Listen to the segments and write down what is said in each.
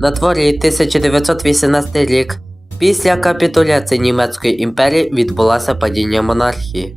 На дворі 1918 рік. Після капітуляції Німецької імперії відбулося падіння монархії.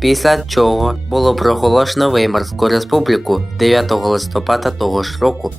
Після чого було проголошено Веймарську республіку 9 листопада того ж року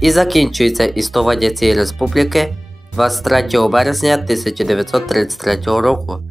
і закінчується існування цієї республіки 23 березня 1933 року,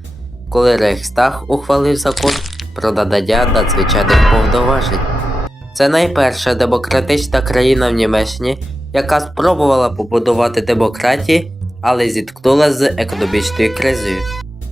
коли Рейхстаг ухвалив закон про надання надзвичайних повноважень. Це найперша демократична країна в Німеччині, яка спробувала побудувати демократії, але зіткнулася з економічною кризою.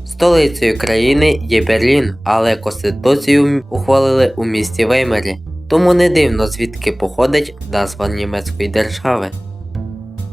Столицею країни є Берлін, але конституцію ухвалили у місті Веймарі, тому не дивно звідки походить назва німецької держави.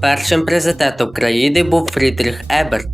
Першим президентом країни був Фрідріх Еберт.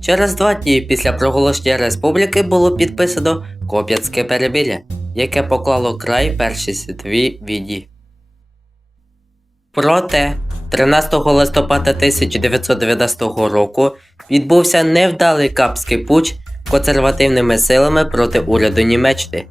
Через два дні після проголошення республіки було підписано Коп'ятське перемир'я, яке поклало край Першій світовій війні. Проте 13 листопада 1990 року відбувся невдалий капський путч консервативними силами проти уряду Німеччини.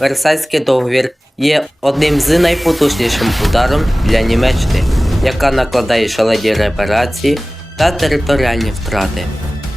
Версальський договір є одним з найпотужнішим ударом для Німеччини, яка накладає шалені репарації та територіальні втрати.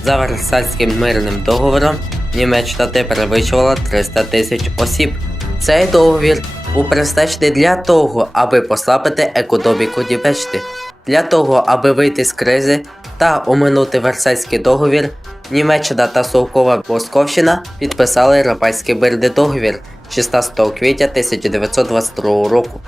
За Версальським мирним договором Німеччина тепер вичувала 300 тисяч осіб. Цей договір був призначений для того, аби послабити економіку Німеччини. Для того, аби вийти з кризи та оминути Версальський договір, Німеччина та Совкова Московщина підписали Рапайський мирний договір 16 квітня 1922 року.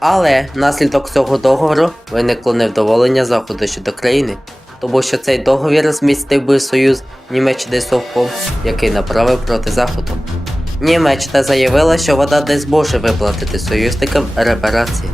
Але внаслідок цього договору виникло невдоволення Заходу щодо країни, тому що цей договір змістив би союз Німеччини Совком, який направив проти Заходу. Німеччина заявила, що вона не зможе виплатити союзникам репарації.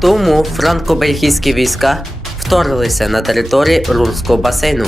Тому франко-бельгійські війська вторглися на території Рурського басейну.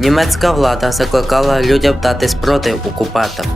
Німецька влада закликала людям дати спротив окупантам,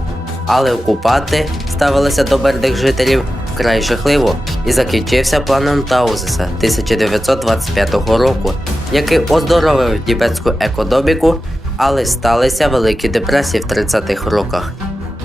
але окупанти ставилися до мирних жителів вкрай жахливо і закінчився планом Таузеса 1925 року, який оздоровив німецьку економіку, але сталися великі депресії в 30-х роках.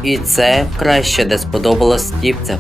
І це вкрай ще не сподобалось німцям.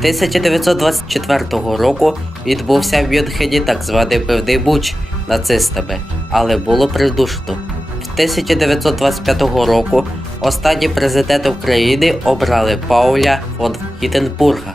1924 року відбувся в Мюнхені так званий пивний буч нацистами, але було придушено. В 1925 року останні президенти України обрали Пауля фон Гітенбурга.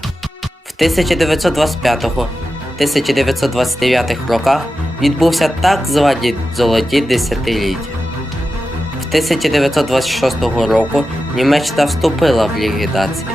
В 1925-1929 роках відбувся так звані золоті десятиліття. В 1926 року Німеччина вступила в Ліги націй.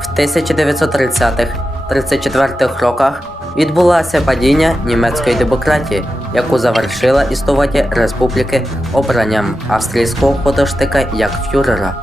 В 1930-34 роках відбулося падіння німецької демократії, яку завершила існування республіки обранням австрійського подоштика як фюрера.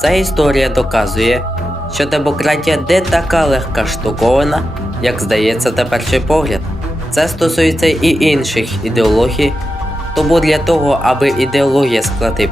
Ця історія доказує, що демократія не така легка штуковина, як здається на перший погляд. Це стосується і інших ідеологій, тому для того, аби ідеологія склади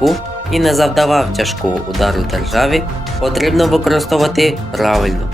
був і не завдавав тяжкого удару державі, потрібно використовувати правильно.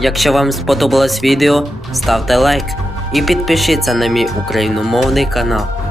Якщо вам сподобалось відео, ставте лайк і підпишіться на мій україномовний канал.